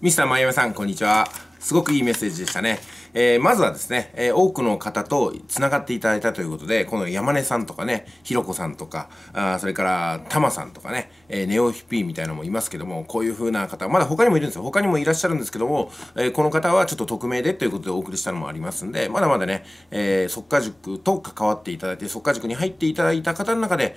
ミスターマイアミさん、こんにちは。すごくいいメッセージでしたね。えー、まずはですね、えー、多くの方と繋がっていただいたということで、この山根さんとかね、ひろこさんとか、あそれから、たまさんとかね、えー、ネオヒピーみたいなのもいますけども、こういう風な方、まだ他にもいるんですよ。他にもいらっしゃるんですけども、えー、この方はちょっと匿名でということでお送りしたのもありますんで、まだまだね、えー、速化塾と関わっていただいて、速化塾に入っていただいた方の中で、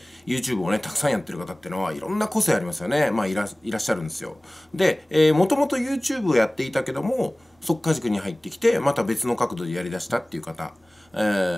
YouTube をね、たくさんやってる方っていうのは、いろんな個性ありますよね。まあ、いらいらっしゃるんですよ。で、えー、もともと YouTube をやっていたけども、速化塾に入ってきてまた別の角度でやりだしたっていう方。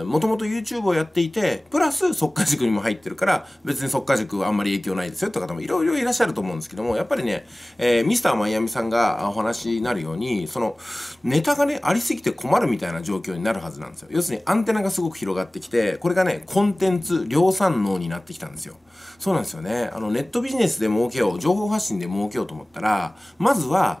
もともと YouTube をやっていてプラス速化塾にも入ってるから別に速化塾はあんまり影響ないですよって方もいろいろいらっしゃると思うんですけどもやっぱりね、えー、ミスターマイアミさんがお話になるようにそのネタがねありすぎて困るみたいな状況になるはずなんですよ。要するにアンテナがすごく広がってきてこれがねコンテンツ量産能になってきたんですよ。そうなんですよね。あのネットビジネスで儲けよう情報発信で儲けようと思ったらまずは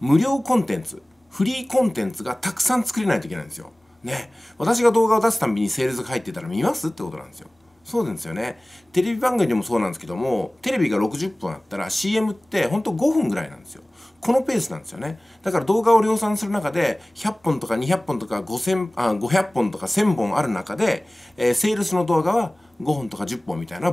無料コンテンツ。フリーコンテンツがたくさん作れないといけないんですよ。ね。私が動画を出すたびにセールスが入ってたら見ますってことなんですよ。そうなんですよね。テレビ番組でもそうなんですけども、テレビが60分あったら CM ってほんと5分ぐらいなんですよ。このペースなんですよね。だから動画を量産する中で100本とか200本とか5000あ500本とか1000本ある中で、えー、セールスの動画は5本とか10本みたいな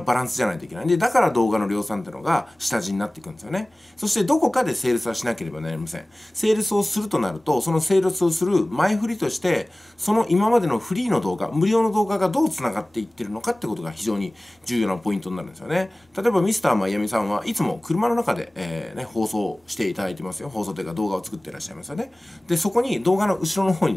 バランスじゃないといけない。んでだから動画の量産っていうのが下地になっていくんですよね。そしてどこかでセールスはしなければなりません。セールスをするとなるとそのセールスをする前振りとしてその今までのフリーの動画無料の動画がどうつながっていってるのかってことが非常に重要なポイントになるんですよね。例えばミスターマイアミさんはいつも車の中で、えーね、放送していただいてますよ。放送というか動画を作っていらっしゃいますよね。でそこに動画の後ろの方に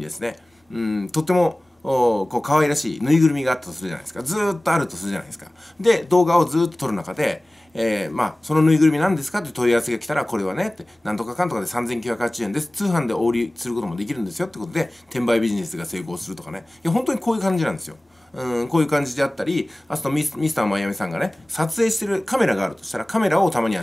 ですねうんとってもこう可愛らしいぬいぐるみがあったとするじゃないですか。ずっとあるとするじゃないですか。で動画をずっと撮る中で、えー、まあそのぬいぐるみ何ですかって問い合わせが来たらこれはねってなんとかかんとかで3980円です。通販でお売りすることもできるんですよってことで転売ビジネスが成功するとかね。いや本当にこういう感じなんですよ。うん、こういう感じであったりあとミスミスターマイアミさんがね撮影してるカメラがあるとしたらカメラをたまには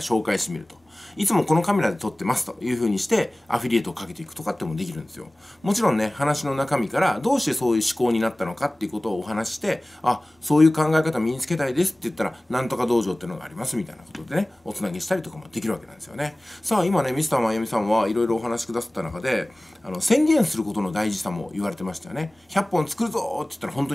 紹介してみると。いつもこのカメラで撮ってますというふうにしてアフィリエイトをかけていくとかってもできるんですよ。もちろんね話の中身からどうしてそういう思考になったのかっていうことをお話してあそういう考え方身につけたいですって言ったらなんとか道場っていうのがありますみたいなことでねおつなぎしたりとかもできるわけなんですよね。さあ今ねミスターマイアミさんはいろいろお話しくださった中であの宣言することの大事さも言われてましたよね。100本作るぞって言ったら本当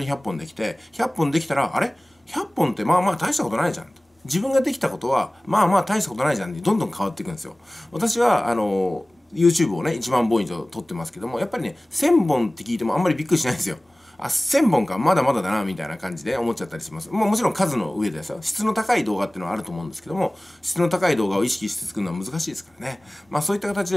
に100本できて100本できたらあれ？100本ってまあまあ大したことないじゃんと。自分ができたことはまあまあ大したことないじゃんってどんどん変わっていくんですよ。私はあの YouTube をね1万本以上撮ってますけどもやっぱりね1000本って聞いてもあんまりびっくりしないんですよ。あ1000本かまだまだだなみたいな感じで思っちゃったりします、まあ、もちろん数の上ですよ質の高い動画っていうのはあると思うんですけども質の高い動画を意識して作るのは難しいですからね。まあそういった形で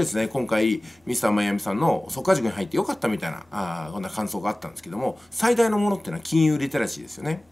ですね今回ミスターマイアミさんの速化塾に入ってよかったみたいなあこんな感想があったんですけども最大のものっていうのは金融リテラシーですよね。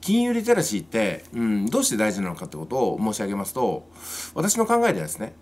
金融リテラシーって、うん、どうして大事なのかってことを申し上げますと私の考えではですね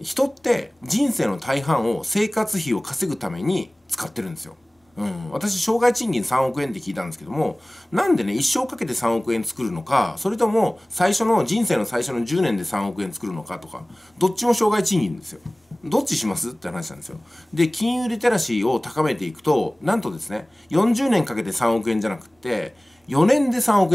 人って人生の大半を生活費を稼ぐために使ってるんですよ。うん、私障害賃金3億円って聞いたんですけどもなんでね一生かけて3億円作るのかそれとも最初の人生の最初の10年で3億円作るのかとかどっちも障害賃金ですよどっちします？って話なんですよで金融リテラシーを高めていくとなんとですね40年かけて3億円じゃなくて4年で3億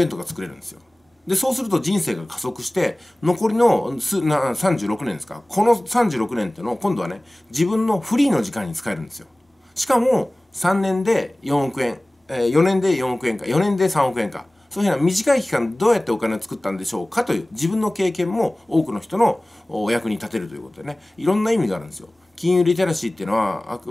円とか作れるんですよ。でそうすると人生が加速して残りのすな36年ですか？この36年っていうのを今度はね自分のフリーの時間に使えるんですよ。しかも3年で4億円、えー、4年で4億円か4年で3億円かそういうふうな短い期間どうやってお金を作ったんでしょうかという自分の経験も多くの人のお役に立てるということでね。いろんな意味があるんですよ。金融リテラシーっていうのはあく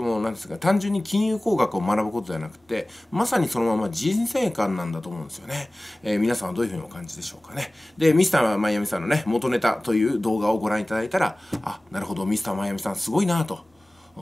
もなんですが単純に金融工学を学ぶことではなくてまさにそのまま人生観なんだと思うんですよね、えー、皆さんはどういうふうにお感じでしょうかね。でミスターマイアミさんのね元ネタという動画をご覧いただいたらあなるほどミスターマイアミさんすごいなと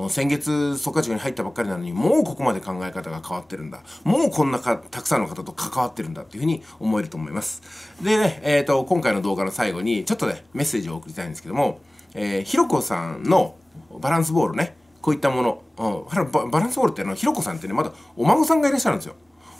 先月総括塾に入ったばっかりなのにもうここまで考え方が変わってるんだ。もうこんなかたくさんの方と関わってるんだっていうふうに思えると思います。でね、えーと、今回の動画の最後にちょっとねメッセージを送りたいんですけども、えー、ひろこさんのバランスボールねこういったもの、うん、バランスボールってあのひろこさんってねまだお孫さんがいらっしゃるんですよ。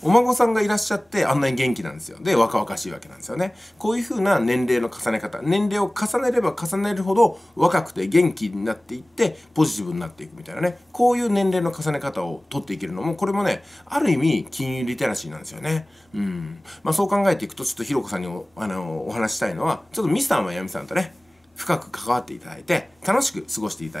お孫さんがいらっしゃってあんなに元気なんですよ。で若々しいわけなんですよね。こういうふうな年齢の重ね方。年齢を重ねれば重ねるほど若くて元気になっていってポジティブになっていくみたいなね。こういう年齢の重ね方をとっていけるのもこれもねある意味金融リテラシーなんですよね。うん。まあそう考えていくとちょっとひろこさんにおあのお話したいのはちょっとミスターマヤミさんとね深く関わっていただいて楽しく過ごしていた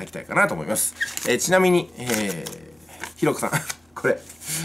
だきたいかなと思います、えー、ちなみに、えー、ひろこさん。これ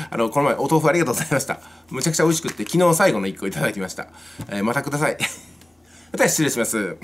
あのこの前お豆腐ありがとうございました。むちゃくちゃ美味しくって昨日最後の1個いただきました、えー、またください。また失礼します。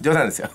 冗談ですよ。